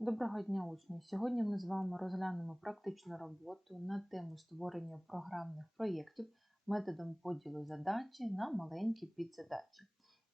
Доброго дня, учні! Сьогодні ми з вами розглянемо практичну роботу на тему створення програмних проєктів методом поділу задачі на маленькі підзадачі.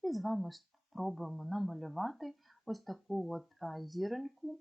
І з вами спробуємо намалювати ось таку от зіроньку,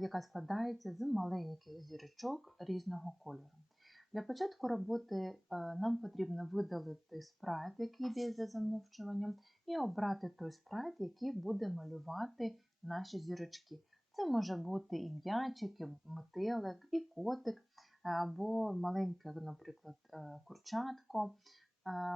яка складається з маленьких зірочок різного кольору. Для початку роботи нам потрібно видалити спрайт, який йде за замовчуванням, і обрати той спрайт, який буде малювати наші зірочки. Це може бути і м'ячик, і метелик, і котик, або маленьке, наприклад, е, курчатко.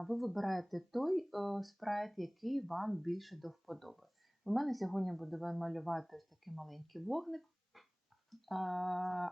Ви вибираєте той е, спрайт, який вам більше до вподоби. У мене сьогодні буде малювати ось такий маленький вогник,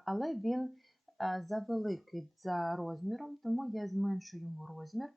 але він е, завеликий за розміром, тому я зменшу йому розмір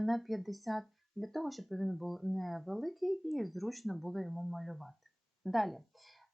на 50 для того, щоб він був невеликий і зручно було йому малювати. Далі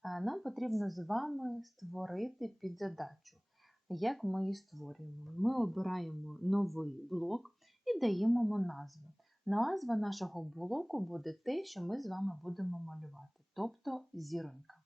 нам потрібно з вами створити підзадачу. Як ми її створюємо? Ми обираємо новий блок і даємо йому назву. Назва нашого блоку буде те, що ми з вами будемо малювати, тобто зіронька.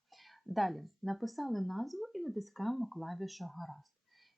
Далі написали назву і натискаємо клавішу Гаразд.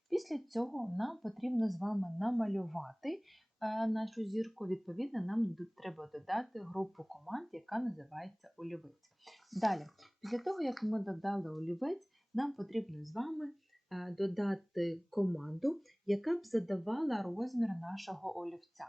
Після цього нам потрібно з вами намалювати Е, нашу зірку, відповідно, нам треба додати групу команд, яка називається олівець. Далі, після того, як ми додали олівець, нам потрібно з вами е, додати команду, яка б задавала розмір нашого олівця.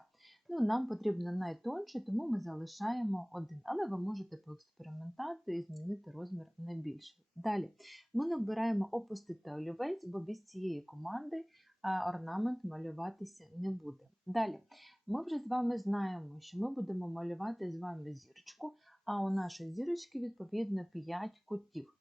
Ну, Нам потрібно найтонший, тому ми залишаємо один, але ви можете поекспериментати і змінити розмір на більший. Далі ми набираємо опустити олівець, бо без цієї команди орнамент малюватися не буде. Далі, ми вже з вами знаємо, що ми будемо малювати з вами зірочку, а у нашої зірочки, відповідно, 5 кутів.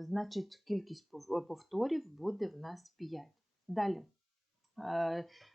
Значить, кількість повторів буде в нас 5. Далі.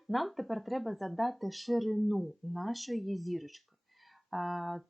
Нам тепер треба задати ширину нашої зірочки.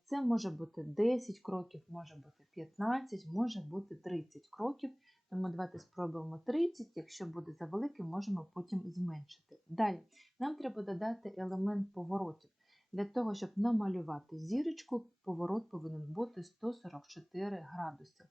Це може бути 10 кроків, може бути 15, може бути 30 кроків. Тому давайте спробуємо 30, якщо буде завеликий, можемо потім зменшити. Далі, нам треба додати елемент поворотів. Для того, щоб намалювати зірочку, поворот повинен бути 144 градуси.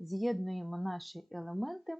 З'єднуємо наші елементи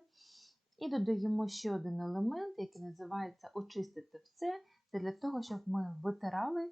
і додаємо ще один елемент, який називається Очистити все. Це для того, щоб ми витирали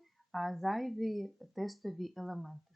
зайві тестові елементи.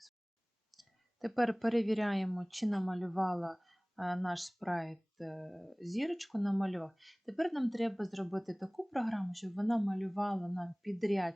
Тепер перевіряємо, чи намалювала наш спрайт е, зірочку намалював. Тепер нам треба зробити таку програму, щоб вона малювала нам підряд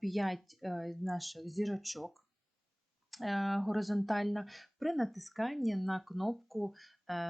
5 е, наших зірочок. Е, горизонтальна при натисканні на кнопку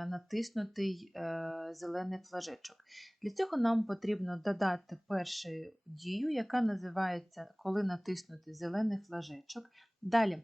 натиснутий зелений флажечок. Для цього нам потрібно додати першу дію, яка називається Коли натиснути зелений флажечок. Далі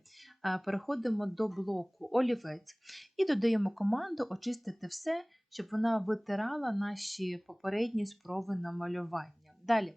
переходимо до блоку олівець і додаємо команду очистити все, щоб вона витирала наші попередні спроби на малювання. Далі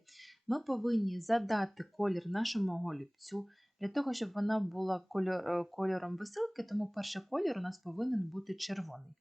ми повинні задати колір нашому олівцю, для того, щоб вона була е, кольором веселки, тому перший колір у нас повинен бути червоний.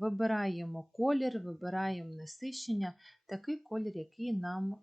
Вибираємо колір, вибираємо насищення, такий колір, який нам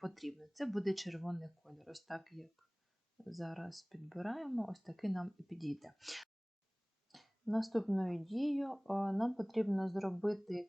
потрібен. Це буде червоний колір, ось так як. Зараз підбираємо, ось такий нам і підійде. Наступною дією нам потрібно зробити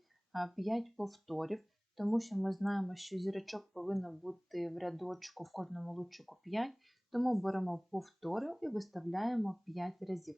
5 повторів, тому що ми знаємо, що зірочок повинно бути в рядочку в кожному лучику 5, тому беремо повтори і виставляємо 5 разів.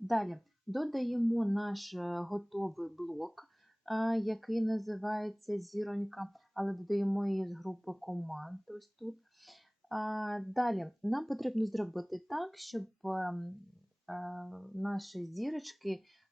Далі додаємо наш е, готовий блок, який називається зіронька, але додаємо її з групи команд. ось тут. Далі нам потрібно зробити так, щоб ем, е, наші зірочки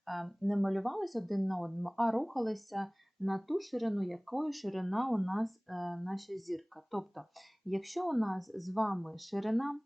е, не малювалися один на одному, а рухалися на ту ширину, якою ширина у нас е, наша зірка. Тобто, якщо у нас з вами ширина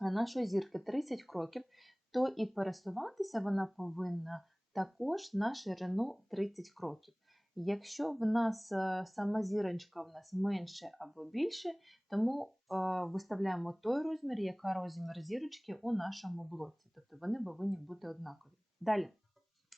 нашої зірки 30 кроків, то і пересуватися вона повинна також на ширину 30 кроків. Якщо в нас е, сама зіронька в нас менше або більше, тому е, виставляємо той розмір, яка розмір зірочки у нашому блоці. Тобто вони повинні бути однакові. Далі,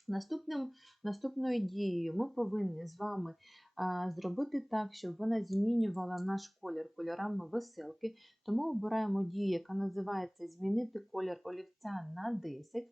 наступним, наступною дією ми повинні з вами е, зробити так, щоб вона змінювала наш колір кольорами веселки. Тому обираємо дію, яка називається Змінити колір олівця на 10.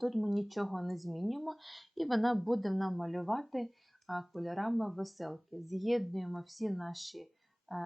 Тут ми нічого не змінюємо, і вона буде нам малювати а, кольорами веселки. З'єднуємо всі наші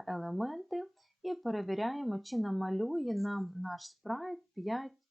елементи і перевіряємо, чи намалює нам наш спрайт 5 а,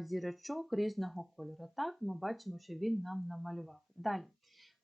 зірочок різного кольору. Так, ми бачимо, що він нам намалював. Далі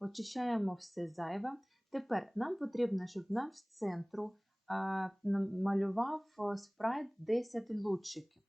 очищаємо все зайве. Тепер нам потрібно, щоб наш з центру е, спрайт 10 лучиків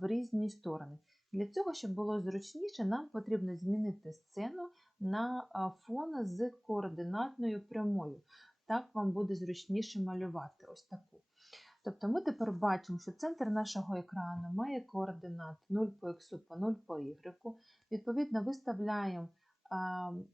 в різні сторони. Для цього, щоб було зручніше, нам потрібно змінити сцену на фон з координатною прямою. Так вам буде зручніше малювати ось таку. Тобто ми тепер бачимо, що центр нашого екрану має координат 0 по x по 0 по y. Відповідно, виставляємо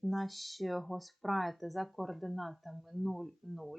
нашого спрайта за координатами 0, 0.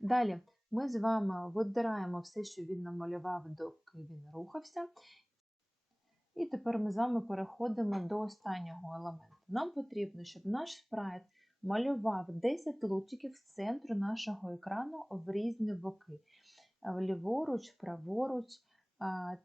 Далі ми з вами видираємо все, що він намалював, доки він рухався. І тепер ми з вами переходимо до останнього елементу. Нам потрібно, щоб наш спрайт малював 10 лучиків з центру нашого екрану в різні боки. Ліворуч, праворуч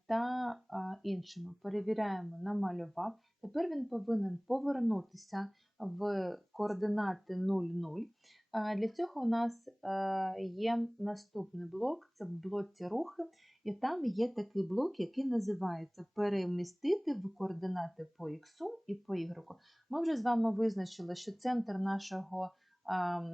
та іншими. Перевіряємо, намалював. Тепер він повинен повернутися в координати 0,0. А, Для цього у нас е, є наступний блок це блоці рухи, і там є такий блок, який називається перемістити в координати по X і по Y. Ми вже з вами визначили, що центр нашого,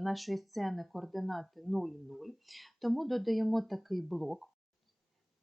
нашої сцени координати 0,0, тому додаємо такий блок.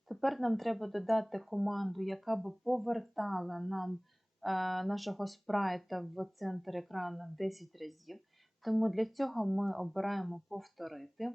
Тепер нам треба додати команду, яка би повертала нам нашого спрайта в центр екрану 10 разів. Тому для цього ми обираємо повторити.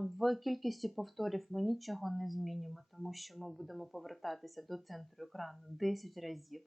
В кількості повторів ми нічого не змінюємо, тому що ми будемо повертатися до центру екрану 10 разів.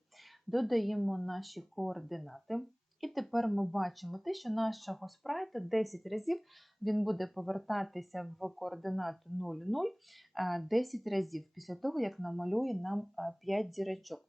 Додаємо наші координати. І тепер ми бачимо те, що нашого спрайта 10 разів він буде повертатися в координату 0,0 10 разів після того, як намалює нам 5 зірочок.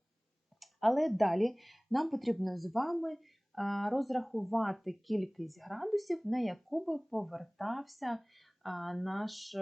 Але далі нам потрібно з вами розрахувати кількість градусів, на яку би повертався наш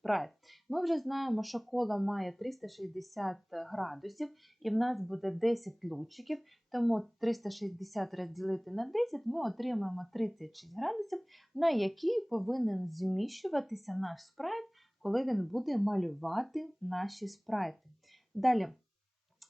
спрайт. Ми вже знаємо, що коло має 360 градусів, і в нас буде 10 лучиків, тому 360 розділити на 10 ми отримаємо 36 градусів, на які повинен зміщуватися наш спрайт, коли він буде малювати наші спрайти. Далі,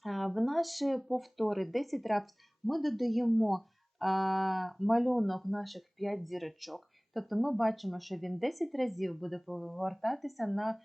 в наші повтори 10 раз ми додаємо малюнок наших 5 зірочок. Тобто ми бачимо, що він 10 разів буде повертатися на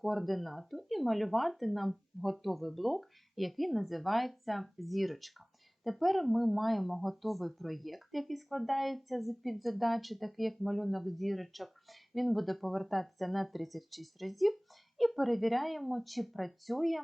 координату і малювати нам готовий блок, який називається зірочка. Тепер ми маємо готовий проєкт, який складається з підзадачі, такий як малюнок зірочок. Він буде повертатися на 36 разів і перевіряємо, чи працює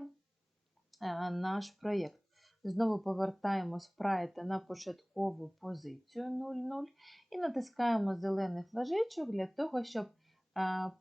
наш проєкт. Знову повертаємо спрайта на початкову позицію 0,0 і натискаємо зелений флажечок для того, щоб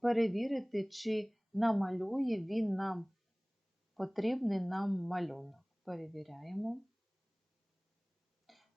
перевірити, чи намалює він нам потрібний нам малюнок. Перевіряємо.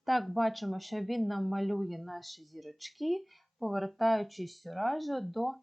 Так, бачимо, що він нам малює наші зірочки, повертаючись сюражу до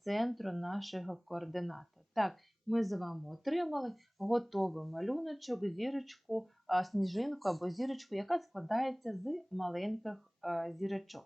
центру нашого координати. Так, ми з вами отримали готовий малюночок, зірочку, сніжинку або зірочку, яка складається з маленьких зірочок.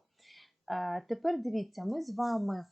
Тепер дивіться, ми з вами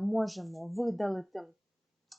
можемо видалити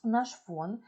наш фон,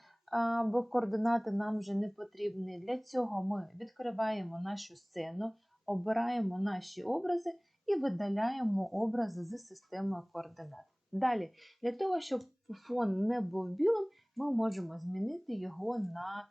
бо координати нам вже не потрібні. Для цього ми відкриваємо нашу сцену, обираємо наші образи і видаляємо образи з системою координат. Далі, для того, щоб фон не був білим, ми можемо змінити його на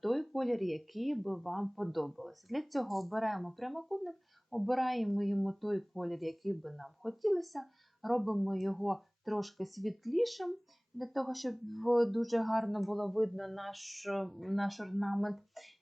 той колір, який би вам подобався. Для цього обираємо прямокутник, обираємо йому той колір, який би нам хотілося, робимо його трошки світлішим, для того, щоб дуже гарно було видно наш, наш орнамент.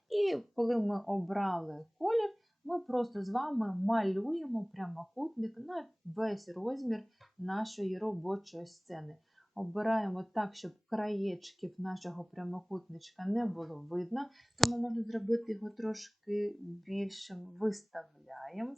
І коли ми обрали колір, ми просто з вами малюємо прямокутник на весь розмір нашої робочої сцени. Обираємо так, щоб краєчків нашого прямокутничка не було видно, тому можна зробити його трошки більшим, виставляємо,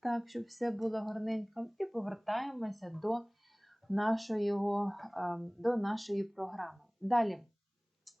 так, щоб все було гарненько, і повертаємося до нашої, до нашої програми. Далі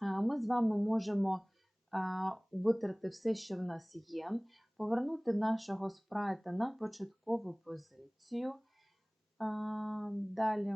ми з вами можемо а, витерти все, що в нас є, повернути нашого спрайта на початкову позицію. Далі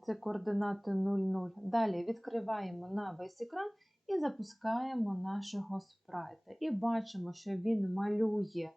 це координати 00. Далі відкриваємо на весь екран і запускаємо нашого спрайта. І бачимо, що він малює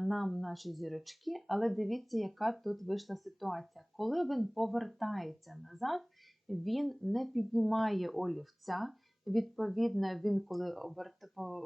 нам наші зірочки, але дивіться, яка тут вийшла ситуація. Коли він повертається назад, він не піднімає олівця. Відповідно, він, коли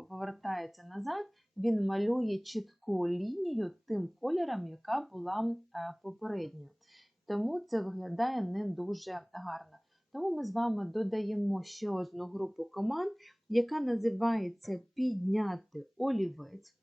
повертається назад, він малює чітку лінію тим кольором, яка була попередньою. Тому це виглядає не дуже гарно. Тому ми з вами додаємо ще одну групу команд, яка називається Підняти олівець.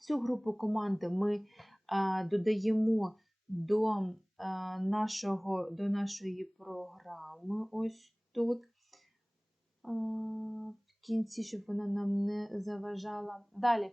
Цю групу команди ми а, додаємо до, а, нашого, до нашої програми. Ось тут. А, в кінці, щоб вона нам не заважала. Далі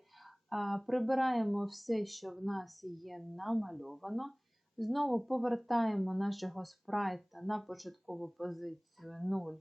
прибираємо все, що в нас є намальовано. Знову повертаємо нашого спрайта на початкову позицію 0,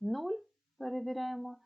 0, перевіряємо.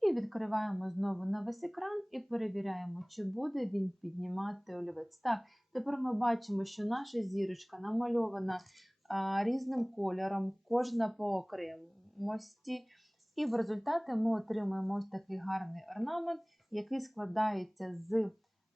І відкриваємо знову на весь екран і перевіряємо, чи буде він піднімати олівець. Так, тепер ми бачимо, що наша зірочка намальована а, різним кольором, кожна по окремості. І в результаті ми отримуємо ось такий гарний орнамент, який складається з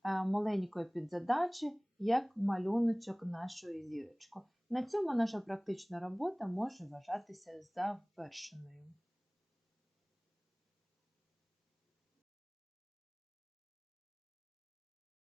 маленької підзадачі, як малюночок нашої зірочки. На цьому наша практична робота може вважатися завершеною.